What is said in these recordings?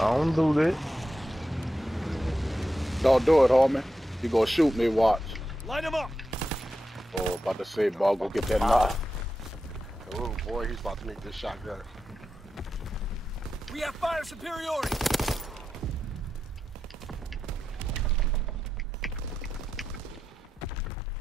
I don't do that. Don't do it, homie. You gonna shoot me, watch. Line him up. Oh, about to say, ball, go get that knock. Oh boy, he's about to make this shot shotgun. We have fire superiority.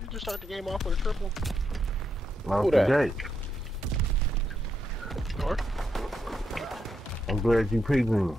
You just start the game off with a triple. Off Who the that? gate. I'm glad you peeping me.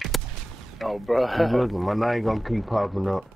Oh, bro. looking, my name gonna keep popping up.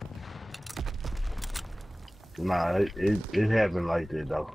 Nah, it, it, it happened like that though.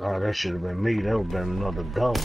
Oh, that should have been me. That would have been another double.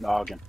Noggin.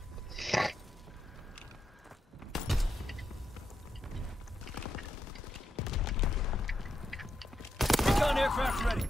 Recon aircraft ready.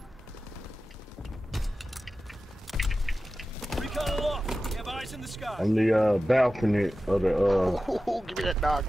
Recon aloft. We have eyes in the sky. On the uh, balcony of the uh, give me that dog.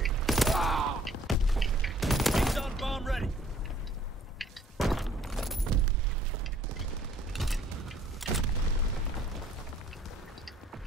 Wings on bomb ready.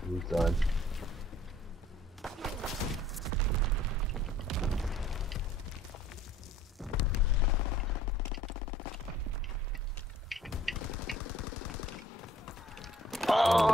we done.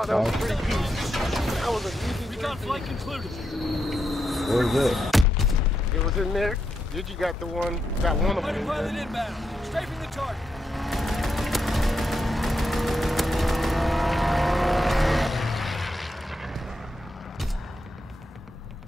That was pretty easy. That was an easy Recon three flight piece. concluded. Where's that? It was in there. Did you got the one? Got one of them. Fighter in pilot there. inbound. Strafing the target.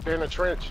They're in a trench.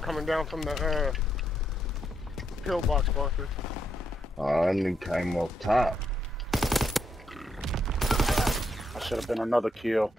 Coming down from the uh, pillbox bunker. Oh, that nigga came up top. I should have been another kill.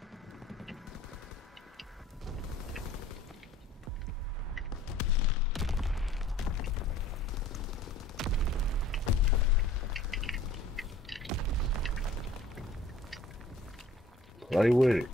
Play with it.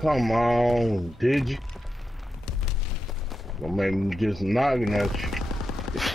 Come on, did you? Gonna make me just knocking at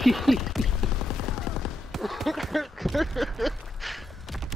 you.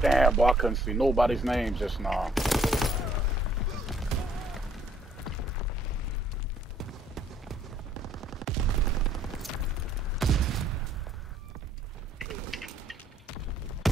Damn, boy, I couldn't see nobody's name just now.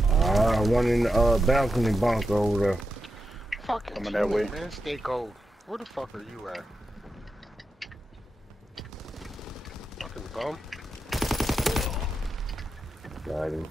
Ah, one in the uh, balcony bunker over there. Fucking Coming that teammate, way. man. Stay gold. Where the fuck are you at? Fucking bum. Got him.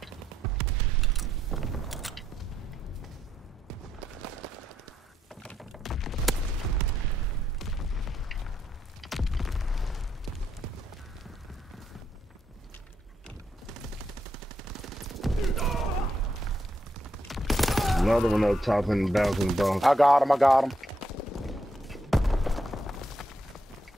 Another one up top in the balcony bunker. I got him, I got him.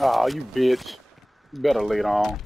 Oh, you bitch. You better lay it on.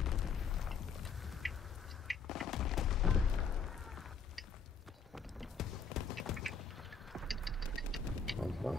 Uh-huh.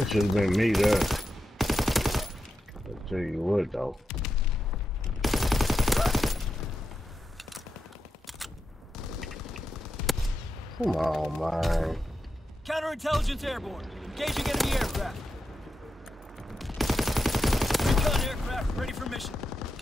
That should have been me there. I'll tell you what though. Come on, man. Counterintelligence airborne. Engaging enemy aircraft. Recon aircraft ready for mission.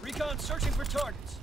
Recon Searching for targets.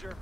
Soldier.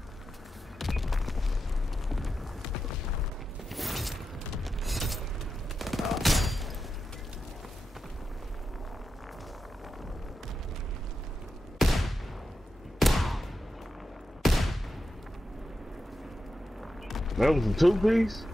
That was a two piece?